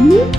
Magandang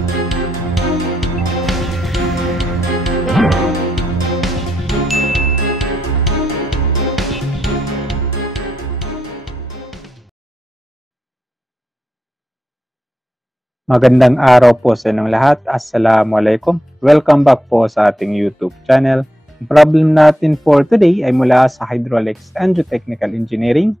araw po sa inyong lahat. Assalamualaikum. Welcome back po sa ating YouTube channel. Ang problem natin for today ay mula sa Hydraulics and Geotechnical Engineering.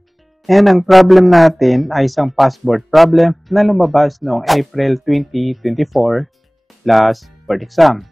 And ang problem natin ay isang passboard problem na lumabas noong April 2024 last board exam.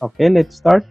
Okay, let's start.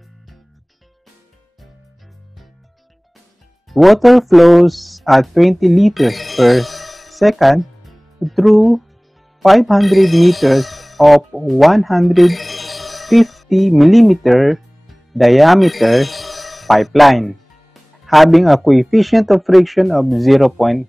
Water flows at 20 liters per second through 500 meters of 150 millimeter diameter pipeline having a coefficient of friction of 0.02.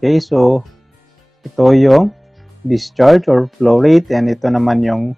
Okay, so ito yung discharge or flow rate and ito naman yung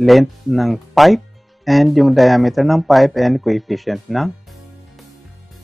length ng pipe and yung diameter ng pipe and coefficient ng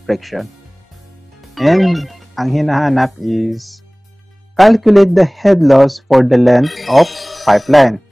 friction. And ang hinahanap is calculate the head loss for the length of pipeline.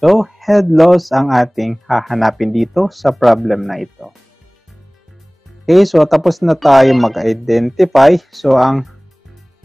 So, head loss ang ating hahanapin dito sa problem na ito. Okay, so tapos na tayo mag-identify. So, ang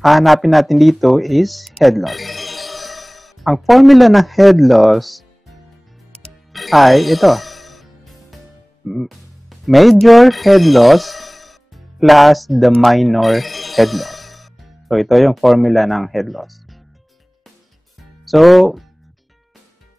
hahanapin natin dito is head loss. Ang formula ng head loss ay ito. Major head loss plus the minor head loss. So, ito yung formula ng head loss. So,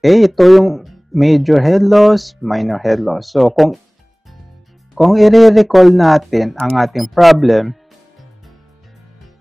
okay, ito yung major head loss, minor head loss. So, kung kung i-recall natin ang ating problem,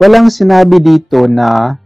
walang sinabi dito na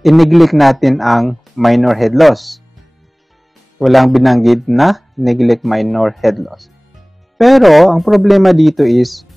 ineglect natin ang minor head loss. Walang binanggit na neglect minor head loss. Pero, ang problema dito is,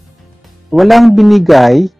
walang binigay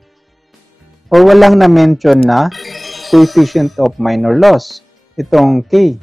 o walang na-mention na coefficient of minor loss, itong K.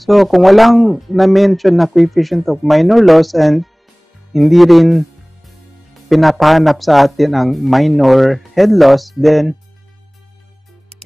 So, kung walang na-mention na coefficient of minor loss and hindi rin pinapahanap sa atin ang minor head loss, then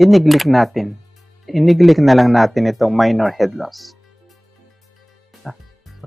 ineglect natin. Ineglect na lang natin itong minor head loss.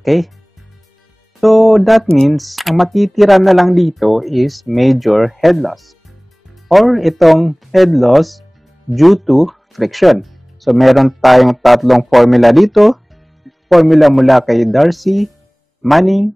Okay? So, that means, ang matitira na lang dito is major head loss. Or itong head loss due to friction. So, meron tayong tatlong formula dito. Formula mula kay Darcy, Manning,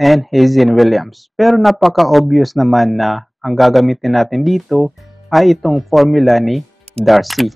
and Hazen Williams. Pero napaka-obvious naman na ang gagamitin natin dito ay itong formula ni Darcy.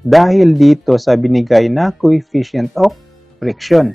Dahil dito sa binigay na coefficient of friction.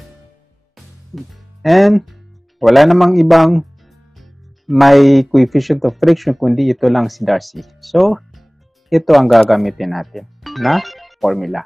And wala namang ibang may coefficient of friction kundi ito lang si Darcy. So, ito ang gagamitin natin na formula.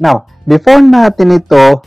Now, before natin ito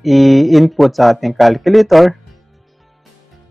i-input sa ating calculator,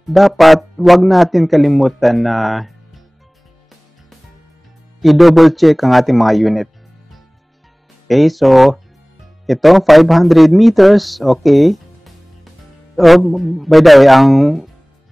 dapat wag natin kalimutan na i-double check ang ating mga unit. Okay, so ito, 500 meters. Okay. So, by the way, ang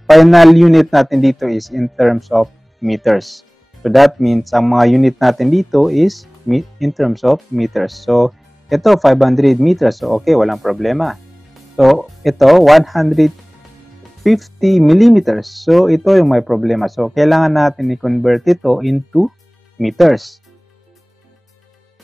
final unit natin dito is in terms of meters. So, that means ang mga unit natin dito is in terms of meters. So, ito, 500 meters. So, okay, walang problema. So, ito, 150 millimeters. So, ito yung may problema. So, kailangan natin i-convert ito into meters.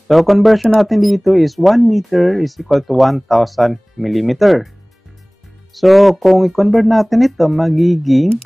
So, conversion natin dito is 1 meter is equal to 1,000 millimeter. So, kung i-convert natin ito, magiging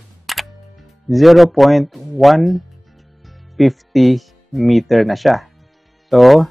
0.150 meter na siya. So,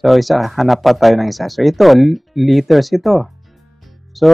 so isa, hanap pa tayo ng isa. So, ito, liters ito. So,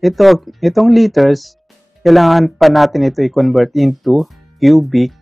ito, itong liters, kailangan pa natin ito i-convert into cubic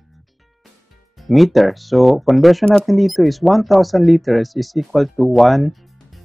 meter. So, conversion natin dito is 1,000 liters is equal to 1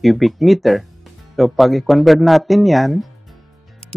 cubic meter. So, pag i-convert natin yan,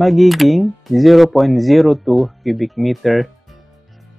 magiging 0.02 cubic meter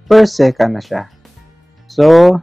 per second na siya. So,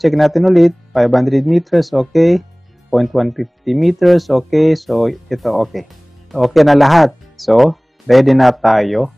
check natin ulit. 500 meters, okay. 0.150 meters, okay. So, ito, okay. Okay na lahat. So, ready na tayo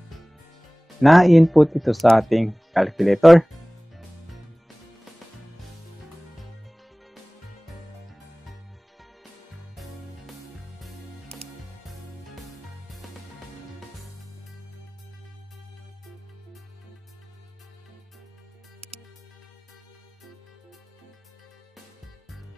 na input ito sa ating calculator.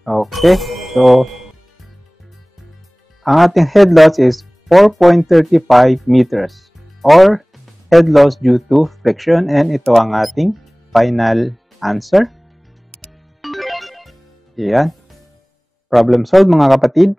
Okay, so ang ating head loss is 4.35 meters or head loss due to friction and ito ang ating final answer. Yan. Problem solved mga kapatid.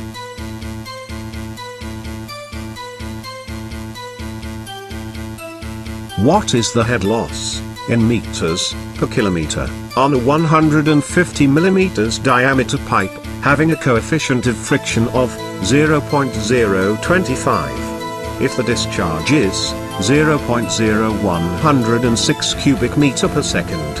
What is the head loss? In meters per kilometer on a 150 millimeters diameter pipe having a coefficient of friction of 0.025. If the discharge is 0.0106 cubic meter per second.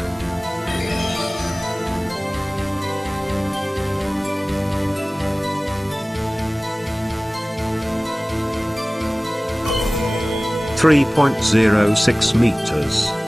Three point zero six meters.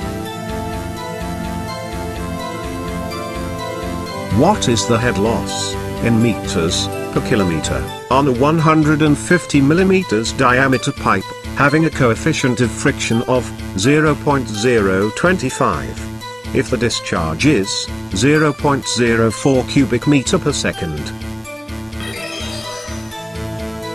What is the head loss, in meters, per kilometer, on a 150 mm diameter pipe, having a coefficient of friction of 0.025? If the discharge is 0.04 cubic meter per second.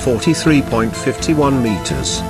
Forty-three point fifty-one meters.